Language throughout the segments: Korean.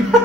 Ha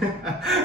ha ha!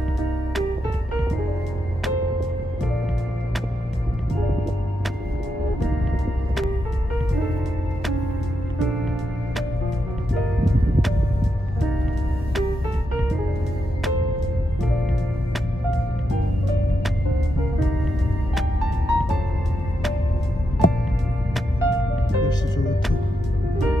と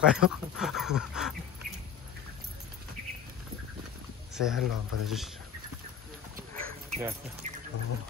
빠가요? 세 헬로 한번 해주시죠. 네 안녕.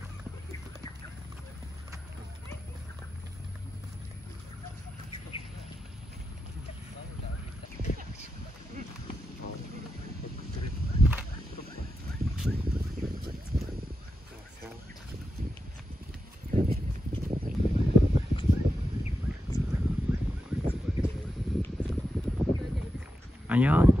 on.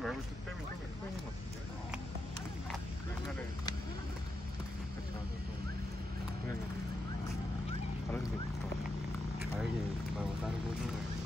여기 말고 또 댐이 좀 있는 것 같은데? 옛날에 같이 또 그냥 다른 데 있어 알게 말고 다른 곳으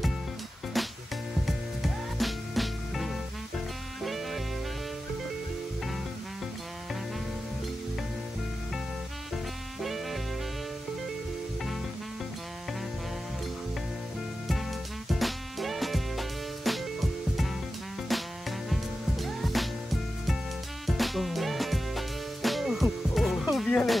로 미안해.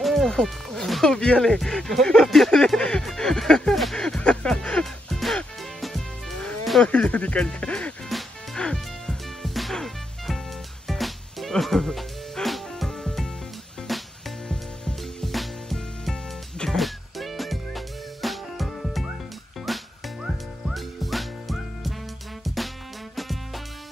오, 오 미안해. 미안해. 이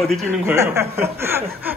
어디 찍는 거예요?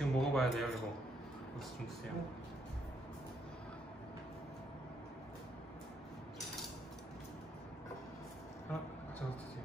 지금 먹어봐야 돼요 이거. 로스 좀 주세요. 하나 저거 드세요.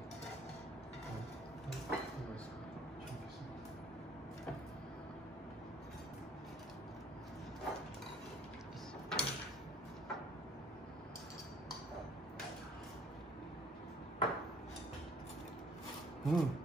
음.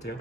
어때요?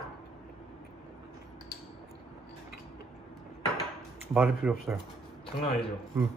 말이 필요 없어요. 장난 아니죠? 음.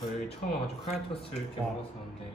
저 여기 처음 와가지고 카야 토스트 이렇게 어. 먹었었는데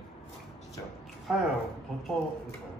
진짜 하얀 버터일까요?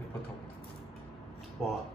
네, 버터 와.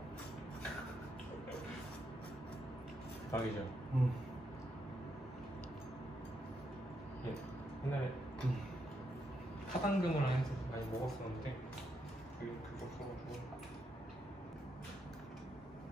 딱이죠 음. 예, 옛날에 타당금을 해서 많이 먹었었는데 그게 그거 없어가지고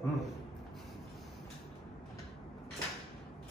음.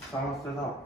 쌍화 세다.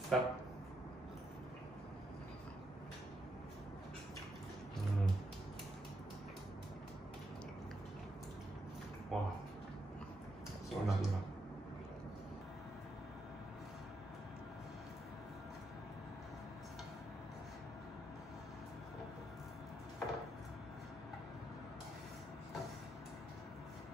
싹 음. 와. 시원하구나.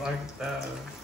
맛있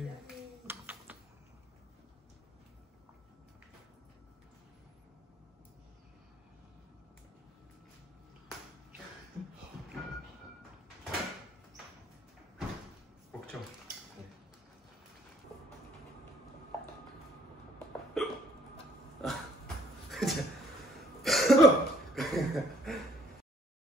Yeah.